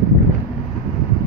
何?